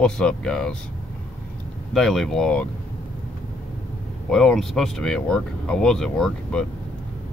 What's up, guys? Daily vlog. Well, I'm supposed to be at work. I was at work, but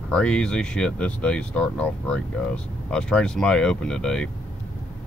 crazy shit. This day's starting off great, guys. I was training somebody open today.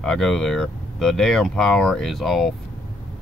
I go there. The damn power is off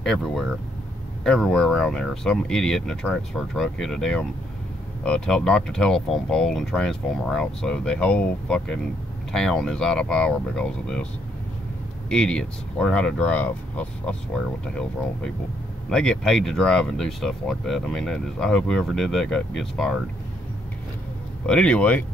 everywhere. Everywhere around there. Some idiot in a transfer truck hit a damn, uh, knocked a telephone pole and transformer out. So the whole fucking town is out of power because of this. Idiots. Learn how to drive. I, I swear, what the hell's wrong with people? they get paid to drive and do stuff like that. I mean, that is, I hope whoever did that got, gets fired. But anyway,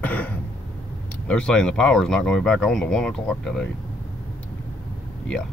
they're saying the power is not going to be back on to 1 o'clock today. Yeah.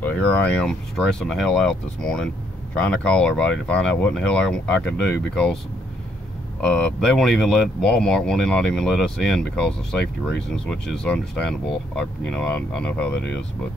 So here I am, stressing the hell out this morning, trying to call everybody to find out what in the hell I, I can do because uh, they won't even let Walmart won't not even let us in because of safety reasons, which is understandable. I, you know, I, I know how that is, but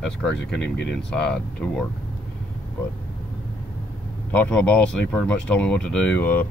that's crazy. Couldn't even get inside to work. But talked to my boss, and he pretty much told me what to do. Uh,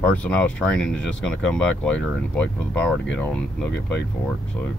person I was training is just going to come back later and wait for the power to get on. They'll get paid for it. So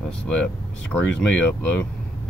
that's that. Screws me up though.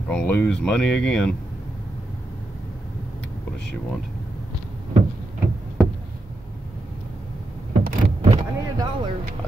Gonna lose money again. What does she want?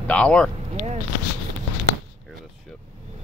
Dollar? Yes. Hear this shit.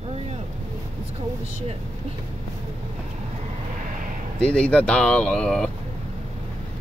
Hurry up. It's cold as shit. Diddy the dollar.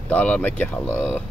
Dollar make you holla.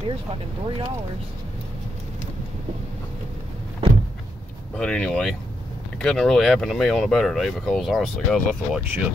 Beer's fucking three dollars. But anyway, it couldn't really happen to me on a better day because honestly, guys, I feel like shit.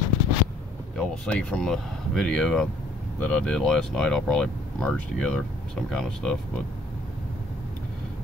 Y'all will see from the video I, that I did last night. I'll probably merge together some kind of stuff, but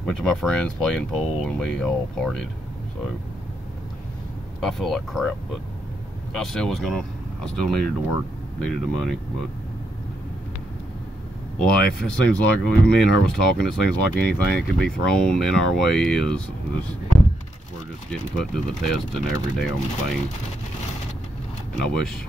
went to my friends playing pool and we all partied. So I feel like crap, but I still was gonna, I still needed to work, needed the money, but life, it seems like, me and her was talking, it seems like anything that could be thrown in our way is, just, we're just getting put to the test in every damn thing. And I wish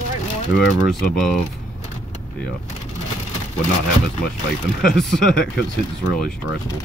right whoever is above, yeah, would not have as much faith in us because it's really stressful.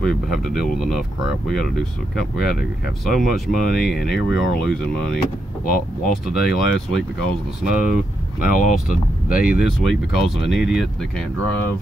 We have to deal with enough crap. We got to do some. We got to have so much money, and here we are losing money. Lost a day last week because of the snow. Now lost a day this week because of an idiot that can't drive.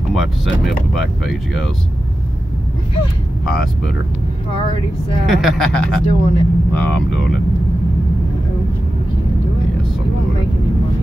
I'm have to set me up the back page, guys. Highest bidder. Already set. Just doing it. No, I'm doing it.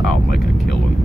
I'll make a killing.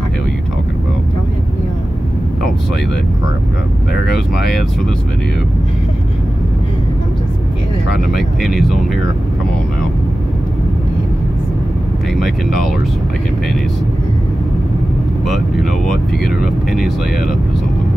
What the hell are you talking about? Don't hit me up. Don't say that crap. There goes my ads for this video. I'm just kidding. Trying to make pennies on here. Come on now. Pennies. Ain't making dollars, making pennies. But you know what? If you get enough pennies, they add up to something.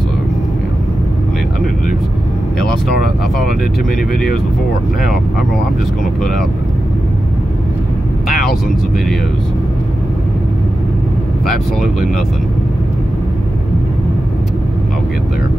So, yeah. I need, I need to do. Hell, I started. I thought I did too many videos before. Now I'm. I'm just going to put out thousands of videos. absolutely nothing. I'll get there.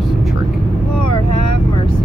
It's a trick. Lord have mercy.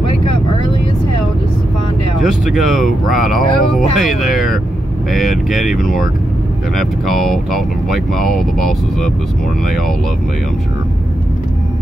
Wake up early as hell just to find out. Just to go ride all no the way there and can't even work. Gonna have to call, talk to wake my all the bosses up this morning. They all love me, I'm sure.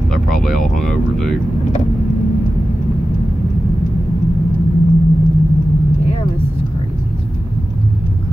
They're probably all hungover too.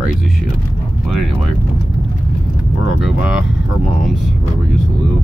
Crazy shit. But anyway, we're gonna go by her mom's where we used to live.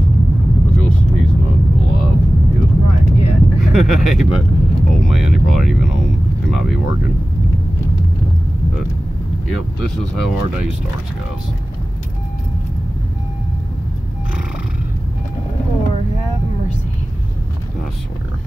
Because he's not alive yet. Right, yet. hey, but old man, he probably ain't even home. He might be working. But yep, this is how our day starts, guys. Lord have mercy. I swear.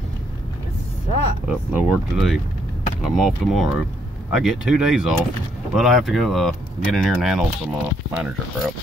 It sucks. Well, no work today. I'm off tomorrow. I get two days off, but I have to go uh, get in here and handle some uh, manager crap.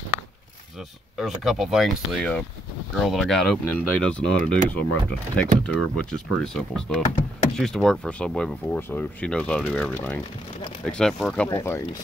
This, there's a couple things the uh, girl that I got opening today doesn't know how to do, so I'm gonna have to text it to her, which is pretty simple stuff. She used to work for Subway before, so she knows how to do everything, except for a couple things.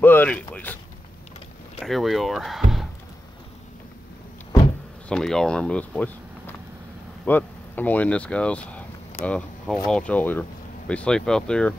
But anyways, here we are. Some of y'all remember this place. But I'm gonna end this, guys. Uh, I'll haul y'all later. Be safe out there.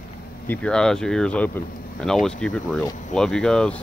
Keep your eyes, your ears open, and always keep it real. Love you guys.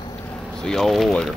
See y'all later.